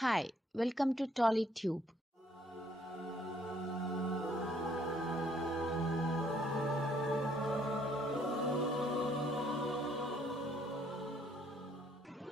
Hi, welcome to TollyTube.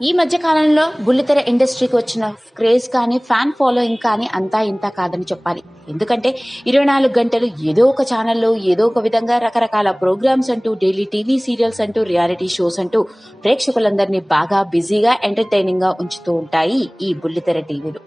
ఈ మధ్య కాలంలో బుల్లితెర ఇండస్ట్రీకి వచ్చిన క్రేజ్ కానీ ఫ్యాన్ ఫాలోయింగ్ కానీ అంతా ఇంత కాదని చెప్పాలి. ఎందుకంటే ఇరవై నాలుగు గంటలు ఏదో ఒక ఛానల్లో ఏదో ఒక విధంగా రకరకాల ప్రోగ్రామ్స్ అంటూ డైలీ టీవీ సీరియల్స్ అంటూ రియాలిటీ షోస్ అంటూ ప్రేక్షకులందరినీ బాగా బిజీగా ఎంటర్టైనింగ్గా ఉంచుతూ ఉంటాయి ఈ బుల్లితెర టీవీలు.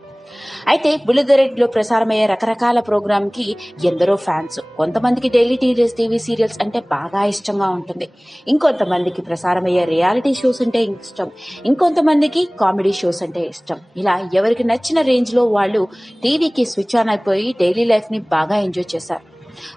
అయితే బుల్లిదెరెడ్లో ప్రసారమయ్యే రకరకాల ప్రోగ్రామ్కి ఎందరో ఫ్యాన్స్ కొంతమందికి డైలీ టీవీస్ టీవీ సీరియల్స్ అంటే బాగా ఇష్టంగా ఉంటుంది. ఇంకొంతమందికి ప్రసారమయ్యే రియాలిటీ షోస్ అంటే ఇష్టం. ఇంకొంతమందికి కామెడీ షోస్ అంటే ఇష్టం. ఇలా ఎవరికి నచ్చిన రేంజ్లో వాళ్ళు టీవీకి స్విచ్ ఆన్ అయిపోయి డైలీ లైఫ్ని బాగా ఎంజాయ్ చేశారు.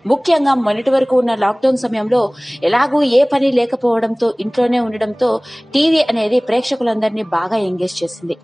ముఖ్యంగా మొన్నటి వరకు ఉన్న లాక్డౌన్ సమయంలో ఎలాగూ ఏ పని లేకపోవడంతో ఇంట్లోనే ఉండడంతో టీవీ అనేది ప్రేక్షకులందరినీ బాగా ఎంగేజ్ చేసింది.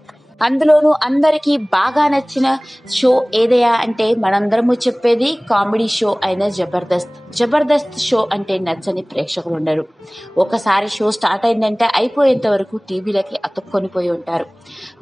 అందులోనూ అందరికీ బాగా నచ్చిన షో ఏదయా అంటే మనందరము చెప్పేది కామెడీ షో అయిన జబర్దస్త్. జబర్దస్త్ షో అంటే నచ్చని ప్రేక్షకులు ఉండరు. ఒకసారి షో స్టార్ట్ అయిందంటే అయిపోయేంత వరకు టీవీలకి అతుక్కొని పోయి ఉంటారు.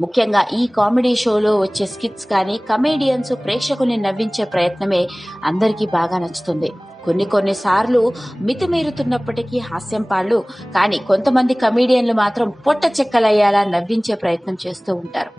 ముఖ్యంగా ఈ కామెడీ షోలో వచ్చే స్కిట్స్ కానీ కమేడియన్స్ ప్రేక్షకుల్ని నవ్వించే ప్రయత్నమే అందరికీ బాగా నచ్చుతుంది. కొన్ని కొన్ని సార్లు మితిమీరుతున్నప్పటికీ హాస్యం పాళ్ళు. కానీ కొంతమంది కమీడియన్లు మాత్రం పొట్ట చెక్కలయ్యేలా నవ్వించే ప్రయత్నం చేస్తూ ఉంటారు.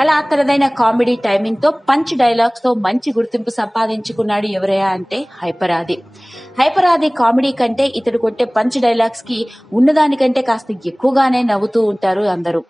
అలా తనదైన కామెడీ టైమింగ్తో పంచ్ డైలాగ్స్తో మంచి గుర్తింపు సంపాదించుకున్నాడు ఎవరయ్యా అంటే హైపరాది. హైపరాది కామెడీ కంటే ఇతడు కొట్టే పంచ్ డైలాగ్స్కి ఉన్నదానికంటే కాస్త ఎక్కువగానే నవ్వుతూ ఉంటారు అందరూ.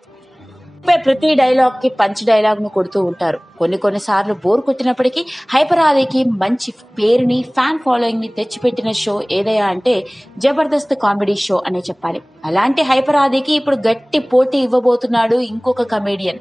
ప్రతి డైలాగ్కి పంచ్ డైలాగ్ను కొడుతూ ఉంటారు. కొన్ని కొన్ని సార్లు బోర్ కొట్టినప్పటికీ హైపర్ ఆలీకి మంచి పేరుని ఫ్యాన్ ఫాలోయింగ్ని తెచ్చిపెట్టిన షో ఏదయ్యా అంటే జబర్దస్త్ కామెడీ షో అనే చెప్పాలి. అలాంటి హైపర్ ఆదికి ఇప్పుడు గట్టి పోటీ ఇవ్వబోతున్నాడు ఇంకొక కమేడియన్.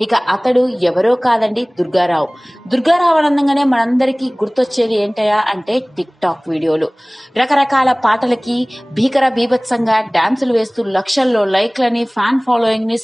ఇక అతడు ఎవరో కాదండి దుర్గారావు. దుర్గారావు అనందంగానే మనందరికీ గుర్తొచ్చేది ఏంటయా అంటే టిక్ టాక్ వీడియోలు. రకరకాల పాటలకి భీకర బీభత్సంగా డాన్సులు వేస్తూ లక్షల్లో లైక్లని ఫ్యాన్ ఫాలోయింగ్ని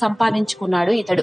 సంపాదించుకున్నాడు ఇతడు.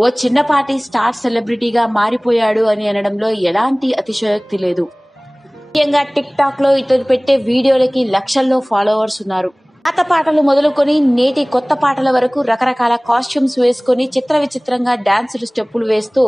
ఓ చిన్నపాటి స్టార్ సెలబ్రిటీగా మారిపోయాడు అని అనడంలో ఎలాంటి అతిశయోక్తి లేదు. ముఖ్యంగా టిక్ టాక్లో ఇతడు పెట్టే వీడియోలకి లక్షల్లో ఫాలోవర్స్ ఉన్నారు. పాత పాటలు మొదలుకొని నేటి కొత్త పాటల వరకు రకరకాల కాస్ట్యూమ్స్ వేసుకొని చిత్ర విచిత్రంగా డాన్సులు స్టెప్పులు వేస్తూ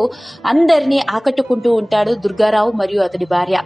అందరినీ ఆకట్టుకుంటూ ఉంటాడు దుర్గారావు మరియు అతడి భార్య.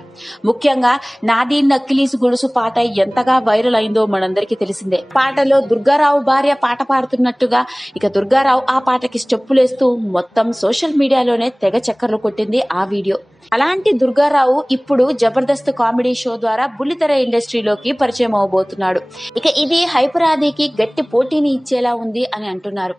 ముఖ్యంగా నాది నక్కిలీసు గొలుసు పాట ఎంతగా వైరల్ అయిందో మనందరికీ తెలిసిందే. పాటలో దుర్గారావు భార్య పాట పాడుతున్నట్టుగా ఇక దుర్గారావు ఆ పాటకి స్టెప్పులేస్తూ మొత్తం సోషల్ మీడియాలోనే తెగ చక్కర్లు కొట్టింది ఆ వీడియో. అలాంటి దుర్గారావు ఇప్పుడు జబర్దస్త్ కామెడీ షో ద్వారా బుల్లితెర ఇండస్ట్రీలోకి పరిచయం అవబోతున్నాడు. ఇక ఇది హైపరాదికి గట్టి పోటీని ఇచ్చేలా ఉంది అని అంటున్నారు.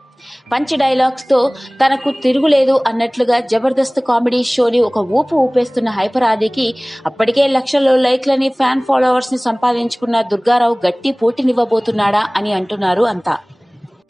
పంచ్ డైలాగ్స్తో తనకు తిరుగులేదు అన్నట్లుగా జబర్దస్త్ కామెడీ షోని ఒక ఊపు ఊపేస్తున్న హైపరాదికి అప్పటికే లక్షల్లో లైక్లని ఫ్యాన్ ఫాలోవర్స్ని సంపాదించుకున్న దుర్గారావు గట్టి పోటీనివ్వబోతున్నాడా అని అంటున్నారు అంతా.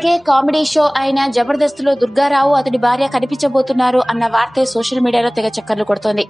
అలాగే కామెడీ షో అయిన జబర్దస్త్లో దుర్గారావు అతడి భార్య కనిపించబోతున్నారు అన్న వార్త సోషల్ మీడియాలో తెగ చక్కర్లు కొడుతోంది.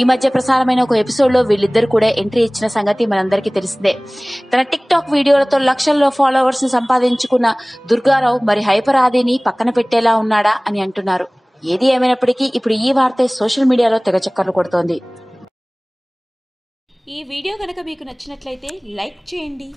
ఈ మధ్య ప్రసారమైన ఒక ఎపిసోడ్లో వీళ్ళిద్దరు కూడా ఎంట్రీ ఇచ్చిన సంగతి మనందరికీ తెలిసిందే. తన టిక్ టాక్ వీడియోలతో లక్షల్లో ఫాలోవర్స్ని సంపాదించుకున్న దుర్గారావు మరి హైపర్ ఆదిని పక్కన పెట్టేలా ఉన్నాడా అని అంటున్నారు. ఏది ఏమైనప్పటికీ ఇప్పుడు ఈ వార్త సోషల్ మీడియాలో తెగ చక్కర్లు కొడుతోంది. ఈ వీడియో కనుక మీకు నచ్చినట్లయితే లైక్ చేయండి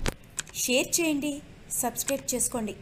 షేర్ చేయండి. సబ్స్క్రైబ్ చేసుకోండి.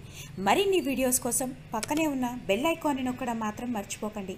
మరిన్ని వీడియోస్ కోసం పక్కనే ఉన్న బెల్ ఐకాన్ని నొక్కడం మాత్రం మర్చిపోకండి.